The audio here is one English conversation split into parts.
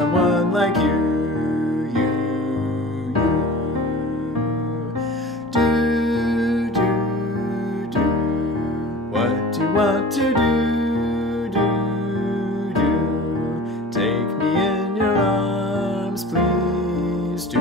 one like you. You, you. Do, do, do. What do you want to do? Do, do. Take me in your arms, please do.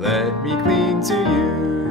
Let me cling to you.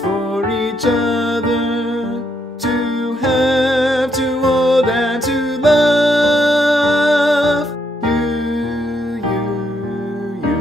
For each other to have, to hold, and to love. You, you, you.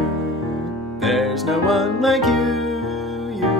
There's no one like you. You,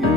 you.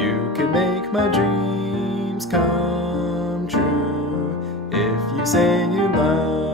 You can make my dreams come true if you say you love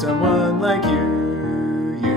someone like you, you,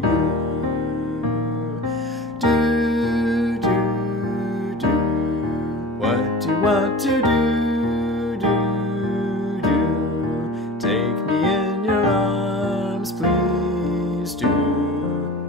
you. Do, do, do. What do you want to do? Do, do. Take me in your arms, please do.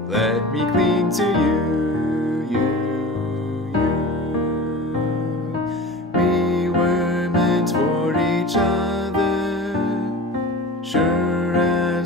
Let me cling to you, you,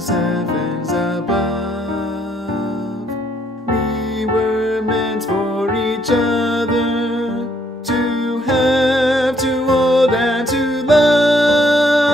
heavens above. We were meant for each other to have, to hold, and to love.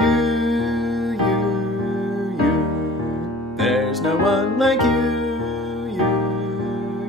You, you, you. There's no one like you. You,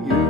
you.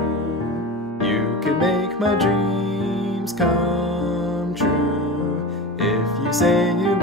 You can make my dreams come true if you say you